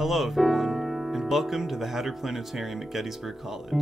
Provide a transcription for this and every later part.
Hello, everyone, and welcome to the Hatter Planetarium at Gettysburg College.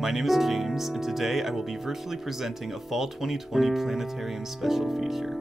My name is James, and today I will be virtually presenting a Fall 2020 Planetarium special feature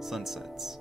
Sunsets.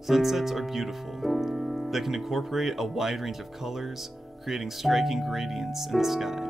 Sunsets are beautiful. They can incorporate a wide range of colors, creating striking gradients in the sky.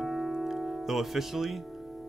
Though officially,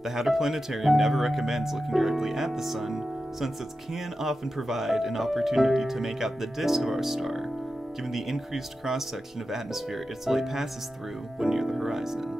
the Hatter Planetarium never recommends looking directly at the sun, sunsets can often provide an opportunity to make out the disk of our star given the increased cross-section of atmosphere its light passes through when near the horizon.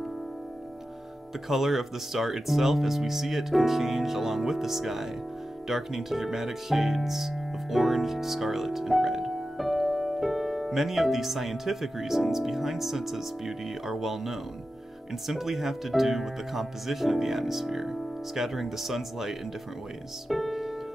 The color of the star itself as we see it can change along with the sky, darkening to dramatic shades of orange, scarlet, and red. Many of the scientific reasons behind sunset's beauty are well known, and simply have to do with the composition of the atmosphere, scattering the sun's light in different ways.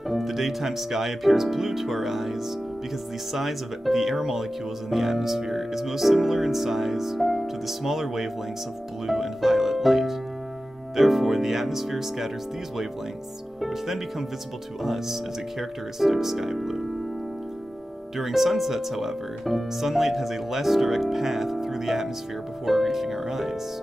The daytime sky appears blue to our eyes because the size of the air molecules in the atmosphere is most similar in size to the smaller wavelengths of blue and violet light. Therefore, the atmosphere scatters these wavelengths, which then become visible to us as a characteristic sky blue. During sunsets, however, sunlight has a less direct path through the atmosphere before reaching our eyes.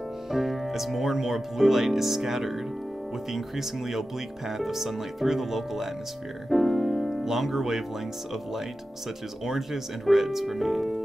As more and more blue light is scattered, with the increasingly oblique path of sunlight through the local atmosphere, longer wavelengths of light, such as oranges and reds, remain.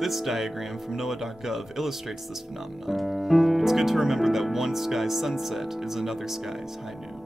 This diagram from NOAA.gov illustrates this phenomenon. It's good to remember that one sky's sunset is another sky's high noon.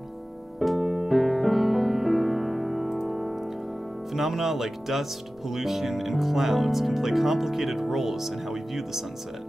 Phenomena like dust, pollution, and clouds can play complicated roles in how we view the sunset.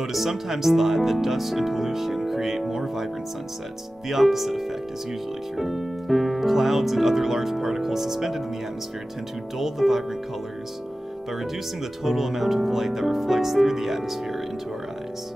Though it is sometimes thought that dust and pollution create more vibrant sunsets, the opposite effect is usually true. Clouds and other large particles suspended in the atmosphere tend to dull the vibrant colors by reducing the total amount of light that reflects through the atmosphere into our eyes.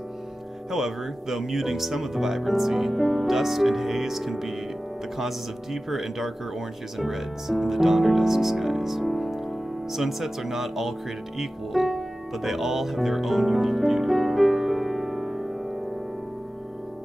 However, though muting some of the vibrancy, dust and haze can be the causes of deeper and darker oranges and reds in the dawn or dusk skies. Sunsets are not all created equal, but they all have their own unique beauty.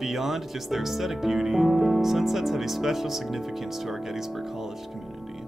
Beyond just their aesthetic beauty, sunsets have a special significance to our Gettysburg College community.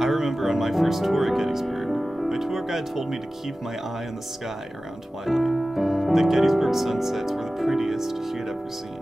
I remember on my first tour at Gettysburg, my tour guide told me to keep my eye on the sky around twilight, that Gettysburg sunsets were the prettiest she had ever seen.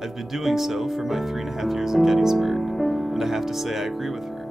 I've been doing so for my three and a half years at Gettysburg, and I have to say I agree with her.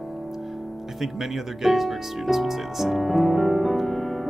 I think many other Gettysburg students would say the same.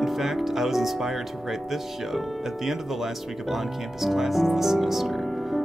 In fact, I was inspired to write this show at the end of the last week of on-campus classes this semester,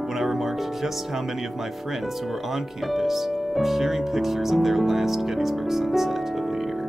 when I remarked just how many of my friends who were on campus were sharing pictures of their last Gettysburg sunset of the year.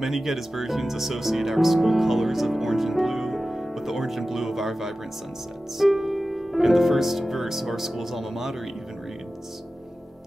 Many Gettysburgians associate our school colors of orange and blue with the orange and blue of our vibrant sunsets. And the first verse of our school's alma mater even reads,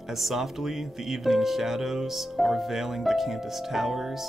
as softly the evening shadows are veiling the campus towers,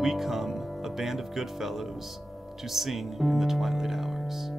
we come, a band of good fellows, to sing in the twilight hours.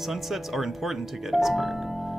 Sunsets are important to Gettysburg,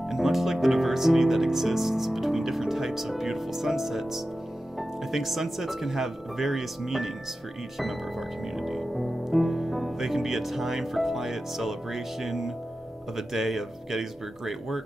and much like the diversity that exists between different types of beautiful sunsets, I think sunsets can have various meanings for each member of our community. They can be a time for quiet celebration, of a day of Gettysburg great work,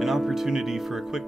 an opportunity for a quick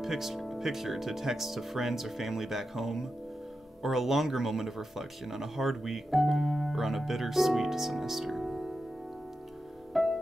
picture to text to friends or family back home, or a longer moment of reflection on a hard week or on a bittersweet semester.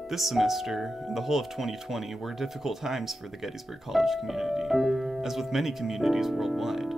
This semester, and the whole of 2020, were difficult times for the Gettysburg College community, as with many communities worldwide.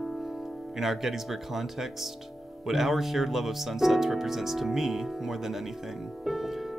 In our Gettysburg context, what our shared love of sunsets represents to me more than anything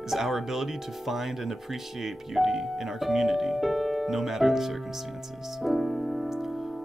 is our ability to find and appreciate beauty in our community, no matter the circumstances.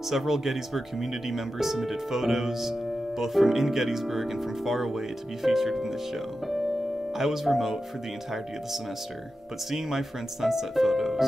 Several Gettysburg community members submitted photos, both from in Gettysburg and from far away, to be featured in this show. I was remote for the entirety of the semester, but seeing my friends' sunset photos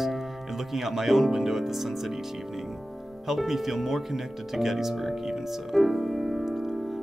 and looking out my own window at the sunset each evening helped me feel more connected to Gettysburg even so.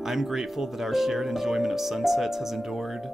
I'm grateful that our shared enjoyment of sunsets has endured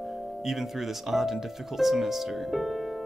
even through this odd and difficult semester,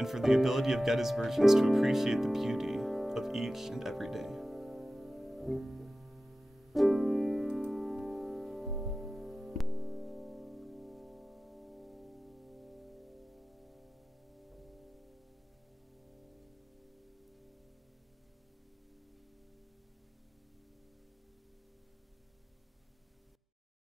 and for the ability of Gettysburgians to appreciate the beauty of each and every day.